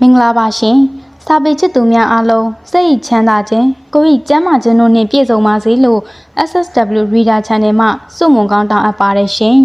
မင်္ဂလာပါရှင်စာပေချစ်သူများအားလုံးစိတ်ချမ်းသာခြင်းကိုယ်ဤကျမ်းမာခြင်းတို့နှင့်ပြည့်စုံပါစေလို့ SSW Reader Channel မှစုမုံကောင်းတောင်းအပ်ပါတယ်ရှင်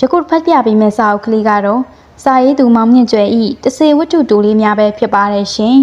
ယခုဖတ်ပြပေးမယ့်စာအုပ်ကလေးကတော့စာရေးသူမောင်မြင့်ကျွယ်ဤတစေဝတ္ထုတူလေးများပဲဖြစ်ပါတယ်ရှင်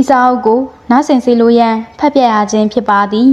ဤစာအုပ်ကိုနားဆင်စေလိုရန်ဖတ်ပြရခြင်းဖြစ်ပါသည်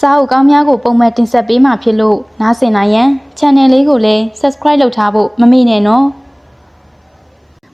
စာအုပ်ကောင်းများကိုပုံမှန်တင်ဆက်ပေးမှာဖြစ်လို့နားဆင်နိုင်ရန် channel လေးကိုလည်း subscribe လုပ်ထားဖို့မမေ့နဲ့နော်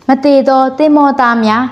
မသေးသောတင်မောသားများ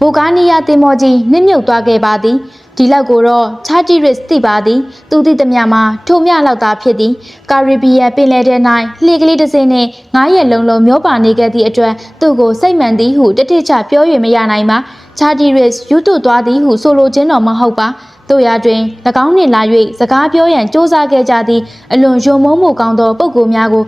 ဘူကာနီယာတင်မောကြီးနစ်မြုပ်သွားခဲ့ပါသည်ဒီလောက်ကိုတော့ချာတီရစ်သိပါသည် သူသိသမျှမှာထိုမြလောက်သာဖြစ်သည်ကာရီဘီယံပင်လယ်ထဲ၌လှေကလေးတစ်စင်းနှင့်ငားရက်လုံးလုံးမျောပါနေခဲ့သည့်အတွက်သူ့ကိုစိတ်မှန်သည်ဟုတတိချပြော၍မရနိုင်ပါချာတီရစ်ယူတုသွားသည်ဟုဆိုလိုခြင်းတော့မဟုတ်ပါတို့ရာတွင်၎င်းနှင့်လာ၍စကားပြောရန်စ조사ခဲ့ကြသည့်အလွန်ယုံမုန်းမှုကောင်းသောပုဂ္ဂိုလ်များကို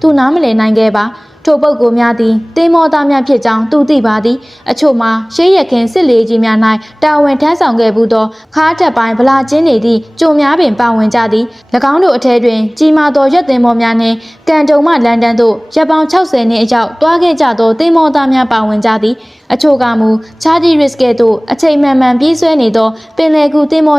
သူနားမလည်နိုင်ခဲ့ပါ ထိုပုဂ္ဂိုလ်များသည်တင်းမောသားများဖြစ်ကြောင်းသူသိပါသည်အချို့မှာရှေးရခင်စစ်လေကြီးများ၌တာဝန်ထမ်းဆောင်ခဲ့ဘူးသောခါးထက်ပိုင်းဗလာချင်းနေသည့်ကြုံများပင်ပါဝင်ကြသည်၎င်းတို့အထက်တွင်ကြီးမားသောရက်တင်မောများနှင့်ကန်တုံမှလန်ဒန်သို့ရပ်ပေါင်း60နှစ်အရောက်တွားခဲ့ကြသောတင်းမောသားများပါဝင်ကြသည်အချို့ကမူချာဒီရစ်ကဲ့သို့အချိန်မှန်မှန်ပြေးဆွဲနေသောပင်လယ်ကူတင်းမော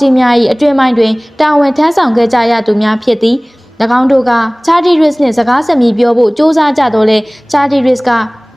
ကြီးများ၏အတွင်ပိုင်းတွင်တာဝန်ထမ်းဆောင်ခဲ့ကြရသူများဖြစ်သည်၎ င်းတို့က Charity Risk နှင့်စကားဆက်မီပြောဖို့စူးစမ်းကြတော့လေ Charity Risk က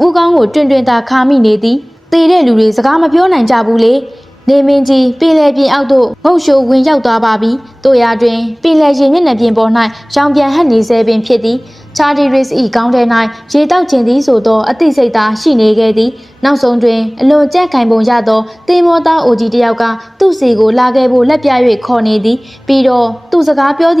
ဦးကောင်းကိုတွင်တွင်သာခါမိနေသည်။တေတဲ့လူတွေစကားမပြောနိုင်ကြဘူးလေ။ နေမင်းကြီးပင်လယ်ပြင်အောက်သို့ငုတ်ရှိုးဝင်ရောက်သွားပါပြီ။တို့ရာတွင်ပင်လယ်ရင်မျက်နှာပြင်ပေါ်၌ရောင်ပြန်ဟပ်နေဆဲပင်ဖြစ်သည်။ Charity Risk ၏ကောင်းထဲ၌ရေတောက်ခြင်းသည်ဆိုသောအသိစိတ်သားရှိနေခဲ့သည်။နောက်ဆုံးတွင်အလွန်ကြက်ခိုင်ပုံရသောတင်မောသားအိုကြီးတစ်ယောက်ကသူ့စီကိုလာခဲ့ဖို့လက်ပြ၍ခေါ်နေသည်။ပြီးတော့သူ့စကားပြောသ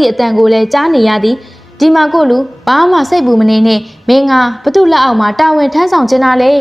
ည့်အတန်ကိုလည်းကြားနေရသည်။ဒီမှာကိုလူဘာမှစိတ်ပူမနေနဲ့မင်းကဘသူ့လက်အောက်မှာတာဝန်ထမ်းဆောင်ခြင်းလားလေ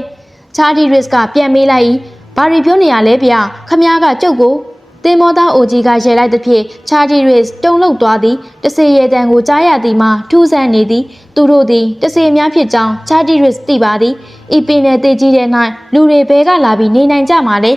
ချာဒီရစ်ကပြန်မေးလိုက် ဘာရီပြောနေရလဲဗျခမားကကြုတ်ကိုတင်မောသားအိုကြီးကရဲလိုက်သဖြင့်ချာဒီရစ်တုံလုတ်သွားသည်တစေရဲတန်ကိုကြားရသည်မှာထူးဆန်းနေသည်သူတို့သည်တစေများဖြစ်ကြောင်းချာဒီရစ်သိပါသည်ဤပင်နယ်တေကြီးတဲ့၌လူတွေဘဲကလာပြီးနေနိုင်ကြမှာလေ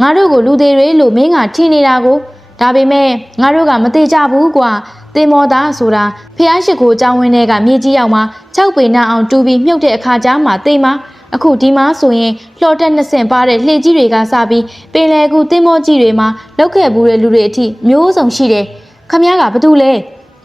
ငါတို့ကိုလူသေးတွေလို့မင်းကထင်နေတာကိုဒါပေမဲ့ငါတို့ကမသေးကြဘူးကွာတင်မောသားဆိုတာဖះရှိခိုးကျောင်းဝင်းထဲကမြေကြီးရောက်မှာ6ပေနှအောင်တူပြီးမြုပ်တဲ့အခါကြားမှာတိမ်မှာ အခုဒီမှာဆိုရင်လှော်တက်နှစ်ဆင့်ပါတဲ့လှေကြီးတွေကစပြီးပင်လယ်ကူတင်မောကြီးတွေမှာလောက်ခဲ့ဘူးတဲ့လူတွေအထိမျိုးစုံရှိတယ်ခမည်းကဘာတူလဲ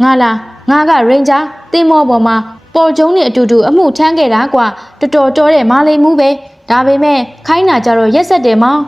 ငါလားငါကရင်ဂျာတင်မောပေါ်မှာပေါ်ကျုံးနဲ့အတူတူအမှုထမ်းခဲ့တာကွာတော်တော်တော်တဲ့မာလိမ်မှုပဲဒါပေမဲ့ခိုင်းတာကြတော့ရက်ဆက်တယ်မောင်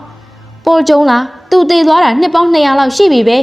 ပေါ်ကျုံးလားသူတည်သွားတာနှစ်ပေါင်း200လောက်ရှိပြီပဲ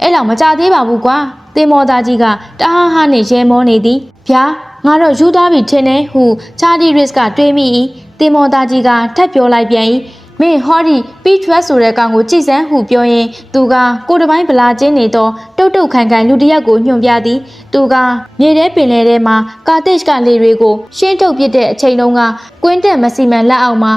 အဲ့လောက်မကြသေးပါဘူးကွာတင်မောသားကြီးကတဟားဟားနဲ့ရဲမောနေသည်ဗျာ ငါတော့ယူသွားပြီထင်တယ်ဟုချာဒီရစ်ကတွေးမိ၏တင်မောသားကြီးကထပ်ပြောလိုက်ပြန်၏မင်းဟောဒီပီထရက်ဆိုတဲ့ကောင်ကိုကြည်စမ်းဟုပြောရင်သူကကိုတပိုင်းဗလာချင်းနေသောတုတ်တုတ်ခံခံလူတစ်ယောက်ကိုညွှန်ပြသည်သူကမြေထဲပင်လယ်ထဲမှာကာတစ်ကလေတွေကိုရှင်းထုတ်ပစ်တဲ့အချိန်တုန်းကကွင်းတက်မစီမံလက်အောက်မှာ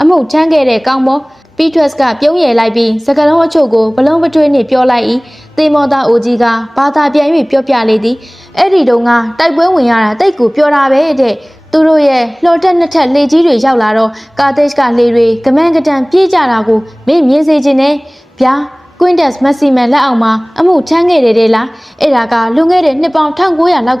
အမှုထမ်းခဲ့တဲ့ကောင်ပေါ်ပီထရက်စ်ကပြုံးရည်လိုက်ပြီးစကလုံးအချို့ကိုဘလုံးပထွေးနှင့်ပြောလိုက်၏ သေမောသားအိုကြီးကဘာသာပြန်၍ပြောပြလေသည်အဲ့ဒီတုန်းကတိုက်ပွဲဝင်ရတာတိတ်ကိုပြောတာပဲတဲ့သူတို့ရဲ့လှော်တက်နှစ်ထက်လေကြီးတွေရောက်လာတော့ကာတစ်ကလေတွေကမန်ကတန်ပြေးကြတာကိုမင်းမြင်စေခြင်းနဲ့ဗျာကွင်းတက်စ်မက်ဆီမန်လက်အောက်မှာအမှုထမ်းခဲ့တယ်တဲ့လားအဲ့ဒါကလွန်ခဲ့တဲ့နှစ်ပေါင်း1900လောက်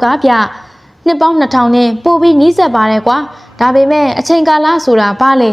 ကဗျနှစ်ပေါင်း2000နဲ့ပို့ပြီးနီးစပ်ပါတယ်ကွာဒါပေမဲ့အချိန်ကာလဆိုတာဘာလဲ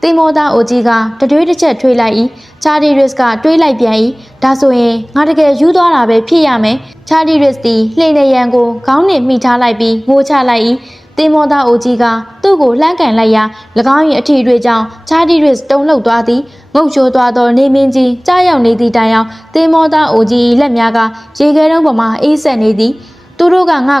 တင်မောသားအိုကြီးကတတွေးတစ်ချက်ထွေးလိုက်၏ချာဒီရစ်ကတွေးလိုက်ပြန်၏ဒါဆိုရင်ငါတကယ်ယူသွားတာပဲဖြစ်ရမယ်ချာဒီရစ်သည်လှိမ့်နေရန်ကိုခေါင်းနှင့်မိထားလိုက်ပြီးငိုချလိုက်၏တင်မောသားအိုကြီးကသူ့ကိုလှမ်းကန်လိုက်ရာ၎င်း၏အထီတွေကြောင့်ချာဒီရစ်တုံလှုပ်သွားသည်ငုတ်ချိုးသွားသောနေမင်းကြီးကြားရောက်နေသည့်တိုင်အောင်တင်မောသားအိုကြီး၏လက်များကရေခဲတုံးပေါ်မှအေးဆက်နေသည်သူတို့ကငါ့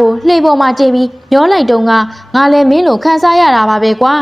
ကိုလှေပေါ်မှာကြည့်ပြီးမျောလိုက်တုန်းကငါလည်းမင်းလိုခံစားရတာပါပဲကွာ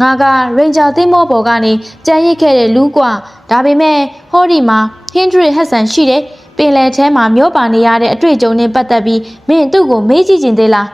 ငါကရင်ဂျာသင်းမောပေါ်ကနေကြံရစ်ခဲ့တဲ့လူကွာဒါပေမဲ့ဟောဒီမှာဟင်ဒရစ်ဟက်ဆန်ရှိတယ်ပင်လယ်ထဲမှာမျောပါနေရတဲ့အတွေ့အကြုံနဲ့ပတ်သက်ပြီးမင်းသူ့ကိုမေးကြည့်ခြင်းသေးလား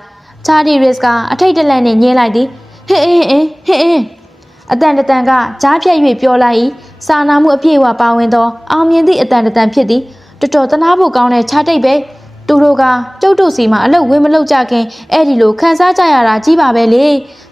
ချာဒီရစ်ကအထိတ်တလန့်နဲ့ညင်းလိုက်သည်ဟင်းအင်းအင်းဟင်းအင်းအတန်တတန်ကကြားဖြတ်၍ပြောလိုက်၏စာနာမှုအပြည့်အဝပါဝင်သောအောင်မြင်သည့်အတန်တတန်ဖြစ်သည်တော်တော်တနာဖို့ကောင်းတဲ့ခြားတိတ်ပဲသူတို့ကကျုပ်တို့စီမှာအလုတ်ဝင်မလုတ်ကြခင်အဲ့ဒီလိုခံစားကြရတာကြီးပါပဲလေ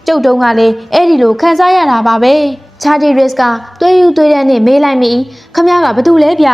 ကျုပ်တုံးကလည်းအဲ့ဒီလိုခံစားရတာပါပဲချာဒီရစ်ကသွေးယူသွေးတဲ့နဲ့မေးလိုက်မိခမရကဘာတူလဲဗျ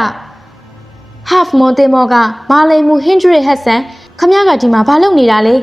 half မွန်တင်မောကမာလိန်မူဟင်ဒရစ်ဟက်ဆန်ခမရကဒီမှာဘာလုပ်နေတာလဲ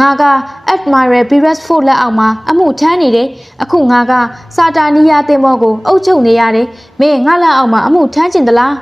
ငါက Admiral Beresford လက်အောက်မှာအမှုထမ်းနေတယ်အခုငါကစာတာနီယာတင်မောကိုအုပ်ချုပ်နေရတယ်မင်းငါလက်အောက်မှာအမှုထမ်းကျင်သလား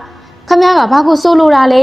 ခမည်းကဘာကိုစိုးလို့တာလဲ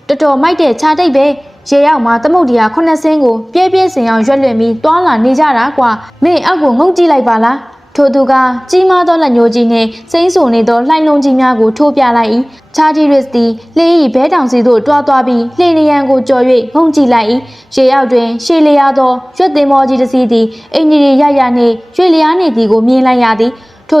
တော်တော်မိုက်တဲ့ခြာတိတ်ပဲ ရေရောက်မှာသမုတ်တရားခုနှစ်ဆင်းကိုပြဲပြဲစင်အောင်ရွက်လွင်ပြီးတွာလာနေကြတာကွာမင်းအောက်ကိုငုံကြည့်လိုက်ပါလားထိုသူကကြီးမားသောလက်ညှိုးကြီးနှင့်စိမ့်ဆူနေသောလှိုင်လုံးကြီးများကိုထိုးပြလိုက်၏ချာဂျီရစ်သည်လှေ၏ဘဲတောင်စီသို့တွားသွားပြီးလှေလျံကိုကြော်၍ငုံကြည့်လိုက်၏ရေရောက်တွင်ရှေလျားသောရွက်သင်္ဘောကြီးတစ်စီးသည်အင်ဂျီရီရရနှင့်ရွှေလျားနေသည်ကိုမြင်လိုက်ရသည်ထို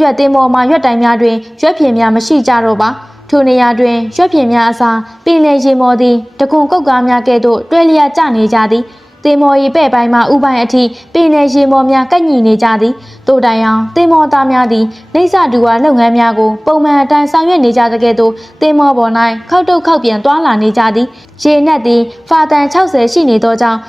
ရွက်သင်္ဘောမှရွက်တိုင်များတွင်ရွက်ဖြင်များမရှိကြတော့ပါ ထိုနေရာတွင်ရွက်ဖြင်များအစားပင်လယ်ရေမော်သည်တကွန်ကုတ်ကားများကဲ့သို့တွဲလျက်ကျနေကြသည်တင်မော်ရီပဲ့ပိုင်းမှဥပိုင်းအထိပင်နယ်ရေမော်များကပ်ညီနေကြသည်တို့တိုင်အောင်တင်မော်သားများသည်နေဆဒူဝါလုပ်ငန်းများကိုပုံမှန်အတိုင်းဆောင်ရွက်နေကြတဲ့ကဲ့သို့တင်မော်ပေါ်၌ခောက်တုတ်ခောက်ပြန်သွားလာနေကြသည်ရေနက်သည်ဖာတန်60ရှိနေသောကြောင့်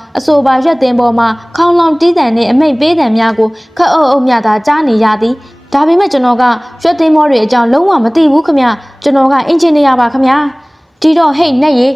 အဆိုပါရွက်တင်ပေါ်မှခေါင်းလောင်တီးတန်နှင့်အမိတ်ပေးတန်များကိုခက်အုပ်အုပ်မြသာကြားနေရသည် ဒါပေမဲ့ကျွန်တော်ကရွက်သိမ်းမောတွေအကြောင်းလုံးဝမသိဘူးခမကျွန်တော်ကအင်ဂျင်နီယာပါခမဒီတော့ဟိတ်နဲ့ရေ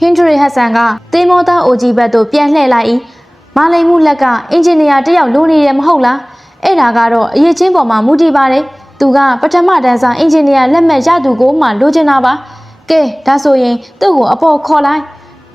ဟင်ဒရီဟတ်ဆန်ကသေမောသားအိုဂျီဘတ်တို့ပြန်လှည့်လိုက်၏မာလိန်မှုလက်ကအင်ဂျင်နီယာတယောက်လိုနေတယ်မဟုတ်လားအဲ့ဒါကတော့အရေးချင်းပေါ်မှာမူတည်ပါတယ်သူကပထမတန်းစာအင်ဂျင်နီယာလက်မှတ်ရသူကိုမှလိုချင်တာပါကဲဒါဆိုရင်သူ့ကိုအပေါ်ခေါ်လိုက်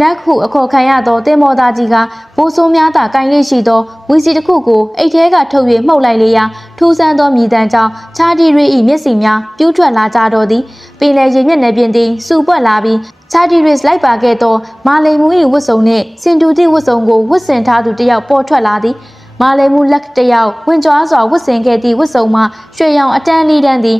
နက်ခုအခေါ်ခံရသောတင်မောသားကြီးကဘိုးဆိုးများသာကိုင်းလေးရှိသောဝီစီတစ်ခုကိုအိတ်ထဲကထုတ်၍မှုတ်လိုက်လေရာထူးဆန်းသောမြည်တမ်းကြောင့်ချာဒီရီ၏မျက်စိများပြူးထွက်လာကြတော့သည်ပင်လယ်ရေမျက်နှာပြင်သည်စူပွက်လာပြီးချာဒီရစ်လိုက်ပါခဲ့သောမာလိန်မူ၏ဝတ်စုံနှင့်စင်တူတိဝတ်စုံကိုဝတ်ဆင်ထားသူတစ်ယောက်ပေါ်ထွက်လာသည်မာလိန်မူလက်တစ်ယောက်ဝင်ကြွားစွာဝတ်ဆင်ခဲ့သည့်ဝတ်စုံမှာရွှေရောင်အတန်းလေးတန်းသည်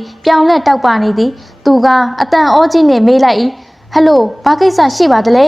ပြောင်လက်တောက်ပါနေသည်သူကအတန်အောကြီးနှင့်မေးလိုက်၏ဟယ်လိုဘာကိစ္စရှိပါသလဲ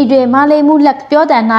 ဤတွင်မာလိန်မူလက်ပြောတန်၌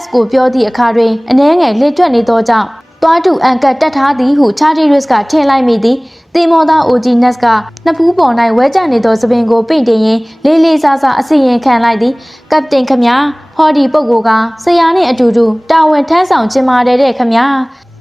S ကိုပြောသည့်အခါတွင်အနှဲငယ်လေထွက်နေသောကြောင့်တွားတူအန်ကတ်တက်ထားသည်ဟုချာဒီရစ်ကထင်လိုက်မိသည်တင်မောသားအိုဂျီနက်စ်ကနှစ်ဖူးပေါ်၌ဝဲကျနေသောသပင်ကိုပိတ်တင်ရင်းလေးလေးစားစားအစီရင်ခံလိုက်သည်ကပတိန်ခမညာဟော်ဒီပုတ်ကိုကဆရာနှင့်အတူတူတာဝန်ထမ်းဆောင်ခြင်းပါတယ်တဲ့ခမညာ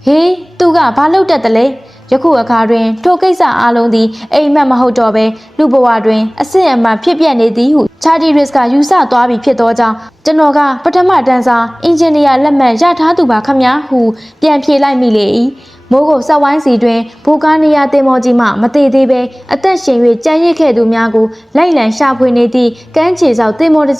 ဟေးသူကဘာလုပ်တတ်တယ်လဲ ယခုအခါတွင်ထိုကိစ္စအလုံးသည်အိမ်မက်မဟုတ်တော့ဘဲလူဘဝတွင်အစစ်အမှန်ဖြစ်ပျက်နေသည်ဟုချာဒီရစ်ကယူဆသွားပြီဖြစ်သောကြောင့်ကျွန်တော်ကပထမတန်းစာအင်ဂျင်နီယာလက်မှတ်ရထားသူပါခမညာဟုပြန်ဖြေလိုက်မိလေ၏မိုးကိုဆက်ဝိုင်းစီတွင်ဘူကာနီယာတင်မောကြီးမှမသေးသေးပဲအသက်ရှင်၍ကြံ့ရစ်ခဲ့သူများကိုလိုက်လံရှာဖွေနေသည့်ကမ်းခြေဆောက်တင်မောတစ်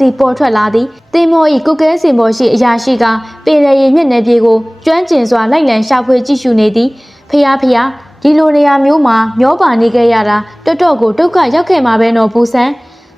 စီးပေါ်ထွက်လာသည်တင်မော၏ကုကဲစင်ပေါ်ရှိအရာရှိကပင်ရည်မျက်နှာပြေကိုကျွမ်းကျင်စွာလိုက်လံရှာဖွေကြည့်ရှုနေသည် ဖျားဖျားဒီလိုနေရာမျိုးမှာမျောပါနေခဲ့ရတာတော်တော်ကိုဒုက္ခရောက်ခဲ့မှာပဲနော်ဘူဆန်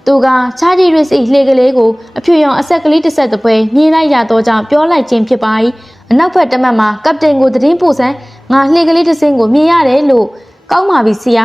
သူကချာဒီရစ်၏လှေကလေးကိုအဖြူရောင်အဆက်ကလေးတစ်ဆက်တစ်ပွဲမြင်လိုက်ရသောကြောင့်ပြောလိုက်ခြင်းဖြစ်ပါ၏အနောက်ဘက်တမတ်မှာကပတိန်ကိုသတင်းပို့ဆန်းငါလှေကလေးတစ်စင်းကိုမြင်ရတယ်လို့ကောင်းပါပြီဆရာ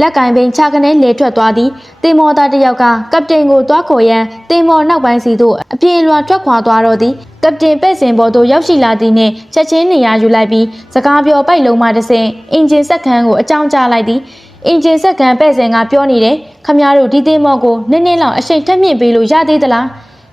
လက်ကင်ပင်ခြာကနေလေထွက်သွားသည်တင်မောသားတစ်ယောက်ကကပတိန်ကိုတွားခေါ်ရန်တင်မောနောက်ပိုင်းစီသို့အပြေလွှာထွက်ခွာသွားတော့သည်ကပတင်ပဲ့စင်ပေါ်သို့ရောက်ရှိလာသည်နှင့်ချက်ချင်းနေရာယူလိုက်ပြီးစကားပြောပိုက်လုံးမှတစ်ဆင့်အင်ဂျင်စက်ခန်းကိုအကြောင်းကြားလိုက်သည်အင်ဂျင်စက်ခန်းပဲ့စင်ကပြောနေတယ်ခမရတို့ဒီတင်မောကိုနည်းနည်းလောက်အရှိန်ထက်မြင့်ပေးလို့ရသေးသလား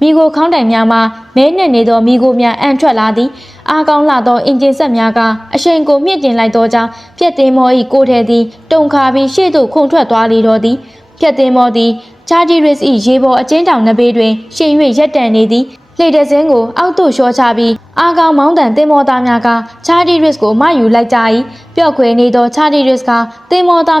မိကိုခေါင်းတိုင်များမှာမဲနဲ့နေသောမိကိုများအံထွက်လာသည်အားကောင်းလာသောအင်ဂျင်ဆက်များကအရှိန်ကိုမြင့်တင်လိုက်သောကြောင့်ပြက်တင်မော၏ကိုထဲသည်တုံခါပြီးရှေ့သို့ခုန်ထွက်သွားလေတော့သည်ပြက်တင်မောသည်ချာဂျီရစ်၏ရေပေါ်အကျဉ်းတောင်နဘေးတွင်ရှေ့၍ရက်တန်နေသည်လှေတစင်းကိုအောက်သို့လျှောချပြီးအာကောင်မောင်းတန်တင်မောသားများကချာဒီရစ်ကိုမယူလိုက်ကြ၏ပျော့ခွေနေသောချာဒီရစ်ကတင်မောသား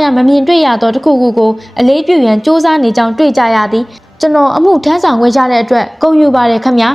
များမမြင်တွေ့ရသောတစ်ခုခုကိုအလေးပြုရန်စ조사နေကြောင်းတွေ့ကြရသည် ကျွန်တော်အမှုထမ်းဆောင်ခွင့်ရတဲ့အတွက်ဂုဏ်ယူပါတယ်ခမညာ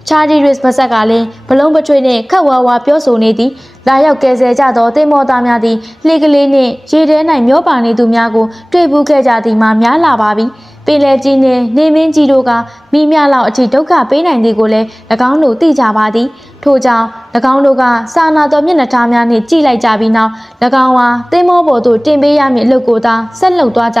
ချာဒီရစ်ပါဆက်ကလည်းဘလုံးပထွေးနှင့်ခတ်ဝါဝါပြောဆိုနေသည်လာရောက်ကယ်ဆယ်ကြသောတင်မောသားများသည်လှေကလေးနှင့်ရေထဲ၌မျောပါနေသူများကိုတွေ့ဘူးခဲ့ကြသည်မှာများလာပါပြီပင်လယ်ကြီးနှင့်နေမင်းကြီးတို့ကမိမြလောက်အထိဒုက္ခပေးနိုင်သည်ကိုလည်း၎င်းတို့သိကြပါသည်ထို့ကြောင့်၎င်းတို့ကစာနာတော်မျက်နှာထားများနှင့်ကြည့်လိုက်ကြပြီးနောက်၎င်းဟာတင်မောပေါ်သို့တင်ပေးရမည့်အလုပ်ကိုသာဆက်လုပ်သွားကြ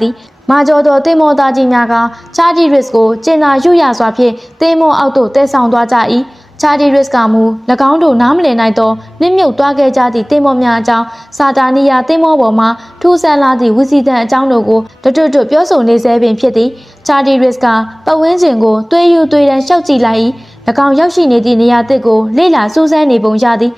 သည် မာကျော်တော်တင်မောသားကြီးများကချာဂျီရစ်ကိုကျင်နာရွရစွာဖြင့်တင်မောအောက်သို့တဲဆောင်သွားကြ၏ချာဒီရစ်ကမူ၎င်းတို့နားမလည်နိုင်သောနစ်မြုပ်သွားခဲ့ကြသည့်တင်မောများအကြောင်းစာတာနီယာတင်မောပေါ်မှထူးဆန်းလာသည့်ဝစီတန်အကြောင်းတို့ကိုတတွတ်တွတ်ပြောဆိုနေဆဲပင်ဖြစ်သည်ချာဒီရစ်ကပတ်ဝန်းကျင်ကိုသွေးယူသွေးတန်းရှောက်ကြည့်လိုက်၏၎င်းရောက်ရှိနေသည့်နေရာတစ်ကိုလေ့လာစူးစမ်းနေပုံရသည်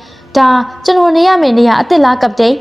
ဒါကျွန်တော်နေရမယ့်နေရာအစ်စ်လားကပတိန်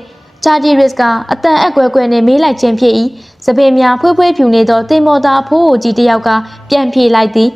ချာဒီရစ်ကအတန်အကွဲကွဲနဲ့မေးလိုက်ခြင်းဖြစ်၏စပင်များဖွေးဖွေးဖြူနေသောတင်မောသားဖိုးအိုကြီးတစ်ယောက်ကပြန်ပြေးလိုက်သည်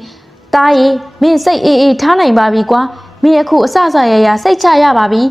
တားရီမင်းစိတ်အေးအေးထားနိုင်ပါပြီကွာမင်းအခုအဆအဆရရစိတ်ချရပါပြီ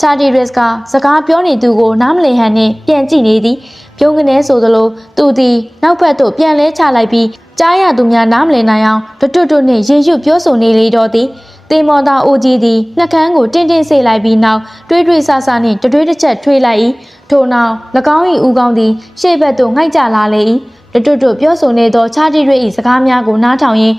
ချာတီရစ်ကစကားပြောနေသူကိုနားမလည်ဟန်နဲ့ပြန်ကြည့်နေသည်ပြုံးကနေဆိုသလိုသူသည်နောက်ဘက်သို့ပြန်လဲချလိုက်ပြီးကြားရသူများနားမလည်နိုင်အောင်တွတ်တွတ်တွတ်နှင့်ရေရွတ်ပြောဆိုနေလေတော့သည် တေမော်တာအိုကြီးသည်နှကန်းကိုတင်းတင်းဆေးလိုက်ပြီးနောက်တွေးတွေးဆဆနှင့်တွတွေးတစ်ချက်ထွေးလိုက်၏ထို့နောက်၎င်း၏ဦးကောင်းသည်ရှေ့ဘက်သို့ငိုက်ကြလာလေ၏တွတ်တွတ်တွတ်ပြောဆိုနေသောချာတီရစ်၏စကားများကိုနားထောင်ရင်း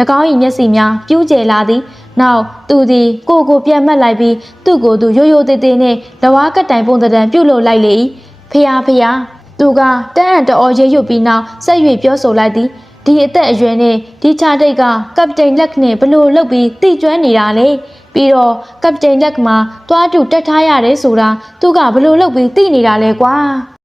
၎င်း၏မျက်စိများပြူးကျဲလာသည်နောက်သူသည်ကိုကိုပြန်မှတ်လိုက်ပြီးသူ့ကိုယ်သူရိုးရိုးသေးသေးနဲ့လဝါကတိုင်ပုံတံပြုတ်လုလိုက်လေ၏ဖျားဖျားသူကတန်းအံ့တအော်ရဲရွတ်ပြီးနောက်ဆက်၍ပြောဆိုလိုက်သည် ဒီအသက်အရွယ်နဲ့ဒီချာတိတ်ကကပတိန်လက်နဲ့ဘလို့လုတ်ပြီးတိကျွမ်းနေတာလေပြီးတော့ကပတိန်လက်ကမှာတွားတူတက်ထားရတယ်ဆိုတာသူကဘလို့လုတ်ပြီးတိနေတာလဲကွာ